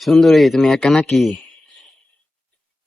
সুন্দরী তুমি একা নাকি?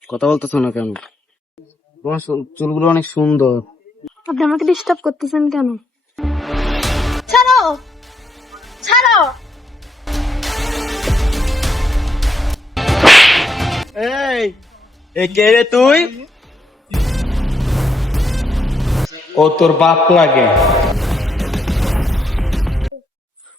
কথা বলতেছো না কেন? তোমার চুলগুলো অনেক সুন্দর। আপনি আমাকে ডিস্টার্ব করতেছেন কেন? ছাড়ো! ছাড়ো! এই এ কে রে তুই? ও তোর বাপ লাগে।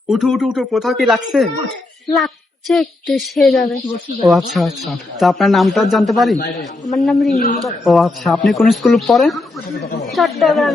উঠো উঠো উঠো কোথাও কি লাগছে? লাগছে। একটু সে যাবে। ও আচ্ছা আচ্ছা। তা আপনার নামটা জানতে পারি? আমার নাম রিমি। ও আচ্ছা আপনি কোন স্কুলে পড়েন? চট্টগ্রাম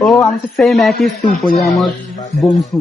ও আমি তো সেম একই স্কুল পড়ি আমার বন্ধু।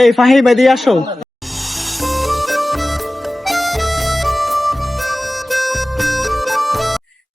এই ফাহিম এদিকে আসো।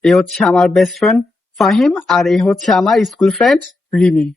এ হচ্ছে আমার বেস্ট ফ্রেন্ড ফাহিম আর এই হচ্ছে আমার স্কুল ফ্রেন্ড রিমি।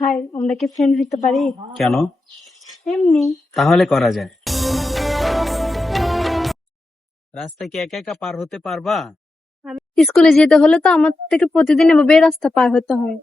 হাই আমরা কি ফ্রেন্ড হতে পারি? কেন? এমনি। তাহলে করা যায়। রাস্তা কি একা একা পার হতে পারবা? স্কুলে যেতে হলে তো আমার থেকে প্রতিদিন এভাবে রাস্তা পার হতে হয়।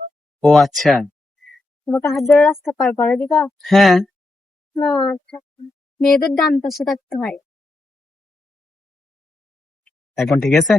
ও আচ্ছা। তোমাকে হাত ধরে রাস্তা পার করে দিবা? হ্যাঁ। না আচ্ছা। মেয়েদের ডান পাশে থাকতে হয়। এখন ঠিক আছে?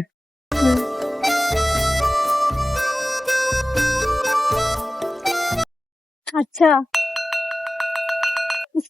আচ্ছা।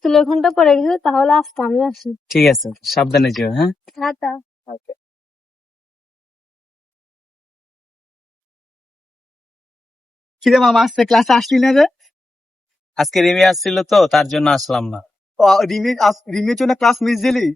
স্কুলের ঘণ্টা পড়ে গেছে তাহলে আজকে আমি আসি। ঠিক আছে সাবধানে যেও হ্যাঁ? টাটা কিরে মামা আজকে ক্লাসে আসলি না রে? আজকে রিমি আসছিল তো তার জন্য আসলাম না। ও, রিমি রিমির জন্য ক্লাস মিস দিলি?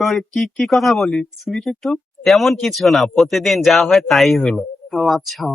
তোর কি কি কথা বলি শুনি একটু? তেমন কিছু না প্রতিদিন যা হয় তাই হলো। ও আচ্ছা।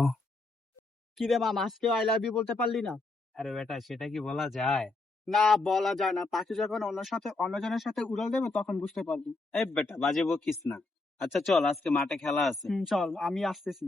কিরে মামা আজকে আই লাভ ইউ বলতে পারলি না? আরে বেটা সেটা কি বলা যায়? না বলা যায় না। পাখি যখন অন্য সাথে অন্যজনের সাথে উড়াল দেবে তখন বুঝতে পারবি। এই বেটা বাজে বকিস না। আচ্ছা চল আজকে মাঠে খেলা আছে। চল আমি আসতেছি।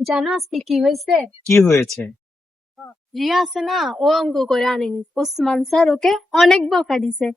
জানো আজকে কি হয়েছে? কি হয়েছে? রিয়া আছে না ও অঙ্ক করে আনেনি। ওসমান স্যার ওকে অনেক বকা দিছে।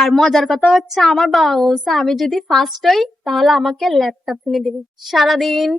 আর মজার কথা হচ্ছে আমার বাবা বলছে আমি যদি ফার্স্ট হই তাহলে আমাকে ল্যাপটপ কিনে দিবি। সারাদিন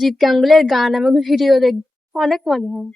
জিৎ গাঙ্গুলের গান এবং ভিডিও দেখবি। অনেক মজা হয়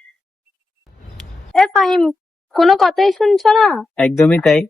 এ ফাহিম কোনো কথাই শুনছো না? একদমই তাই।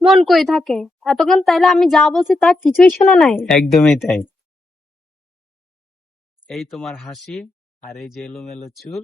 মন কই থাকে? এতক্ষণ তাইলে আমি যা বলছি তার কিছুই শোনা নাই। একদমই তাই। এই তোমার হাসি আর এই যে এলোমেলো চুল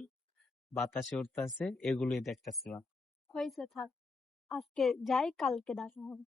বাতাসে উঠতেছে এগুলোই দেখতেছিলাম। হয়েছে থাক। আজকে যাই কালকে দেখা হবে।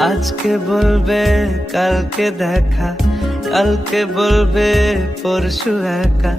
আজকে বলবে কালকে দেখা। কালকে বলবে পরশু একা।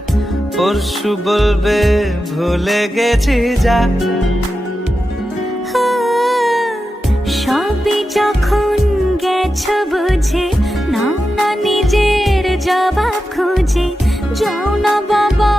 পরশু বলবে ভুলে গেছি যা। সবই যখন গেছ বুঝে নাও না নিজের জবাব খুঁজে। যাও না বাবা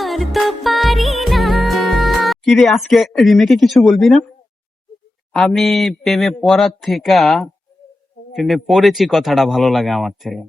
আর তো পারি না। কিরে আজকে রিমিকে কিছু বলবি না? আমি প্রেমে পড়ার থেকে প্রেমে পড়েছি কথাটা ভালো লাগে আমার থেকে।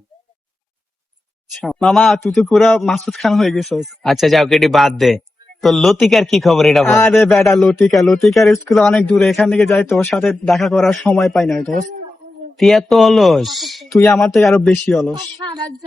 আচ্ছা, মামা তুই তো পুরো মাসুদ খান হয়ে গেছিস। আচ্ছা যাও কেটে বাদ দে। তো লতিকার কি খবর এটা বল। আরে বেটা লতিকা লতিকার স্কুল অনেক দূরে এখান থেকে যাই তোর সাথে দেখা করার সময় পাই না দোস্ত। তুই এত অলস। তুই আমার থেকে আরও বেশি অলস।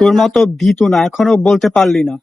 তোর মতো ভীতু না এখনও বলতে পারলি না।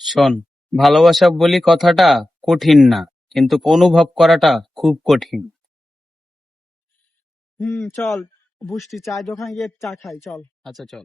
শোন ভালোবাসা বলি কথাটা কঠিন না কিন্তু অনুভব করাটা খুব কঠিন। হুম চল। বুঝতি চায়ের দোকানে গিয়ে চা খাই চল। আচ্ছা চল।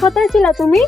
কোথায় ছিল তুমি?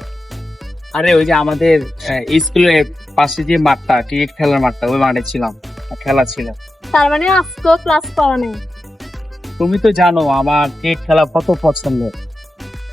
আরে ওই যে আমাদের আহ, স্কুলের পাশে যে মাঠটা ক্রিকেট খেলার মাঠটা ওই মাঠে ছিলাম খেলা ছিল। তার মানে আজকেও ক্লাস করা নেই? তুমি তো জানো আমার ক্রিকেট খেলা কত পছন্দ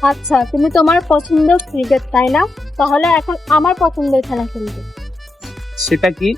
আচ্ছা তুমি তোমার পছন্দের ক্রিকেট তাই না? তাহলে এখন আমার পছন্দের খেলা খেলবে সেটা কি?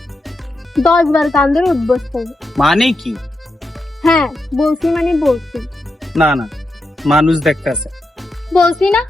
দশ বার কান্দরে উদ্বোস মানে কি? হ্যাঁ বলছি মানে বলছি। না না মানুষ দেখতেছে বলছি না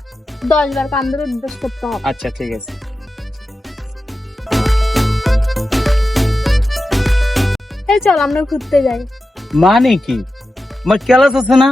দশ বার কান্দরে উদ্বোস করতে হবে। আচ্ছা ঠিক আছে। এই চল আমরা ঘুরতে যাই। মানে কি? আমার ক্লাস আছে না?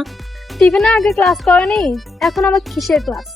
টিফিনে আগে ক্লাস করেনি এখন আমার কিসের ক্লাস?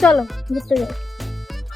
চলো ঘুরতে যাই।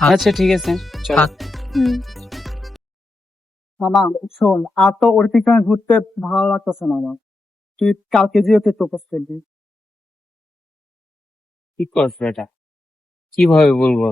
আচ্ছা ঠিক আছে চল। হুম। মামা শোন আর তো ওর পিছনে ঘুরতে ভালো লাগতেছে না আমার। তুই কালকে যেহেতু প্রপোজ করবি কি করছ এটা? কীভাবে বলব?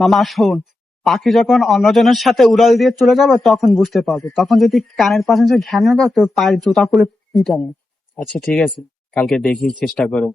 মামা শোন পাখি যখন অন্যজনের সাথে উড়াল দিয়ে চলে যাবে তখন বুঝতে পারবে। তখন যদি কানের পাশে ঘ্যান তোর পায়ের জুতা খুলে পিটানো আচ্ছা ঠিক আছে। কালকে দেখি চেষ্টা করো।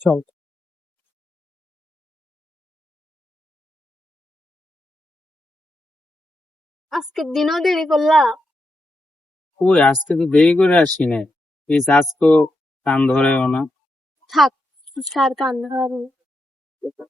চল। আজকের দিনও দেরি করলা? ওই আজকে তো দেরি করে আসি না প্লিজ আজকে কান ধরেও না। থাক স্যার কান ধরাবো। না।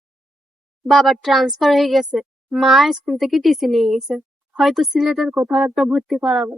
বাবার ট্রান্সফার হয়ে গেছে। মা স্কুল থেকে টিসি নিয়ে গেছে। হয়তো সিলেটের কোথাও একটা ভর্তি করাবো।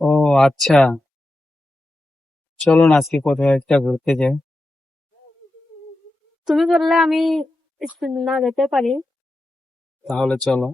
ও আচ্ছা। চলো না আজকে কোথাও একটা ঘুরতে যাই। তুমি বললে আমি না যেতে পারি। তাহলে চলো।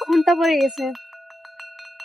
ঘণ্টা পড়ে গেছে।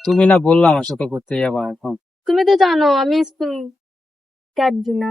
তুমি না বললাম আমার সাথে ঘুরতে যাবা এখন। তুমি তো জানো আমি স্কুল কাটবি না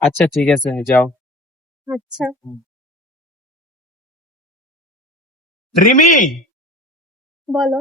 আচ্ছা ঠিক আছে যাও। আচ্ছা। রিমি! বলো।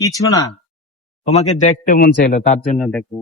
কিছু না। তোমাকে দেখতে মন চাইলো তার জন্য দেখো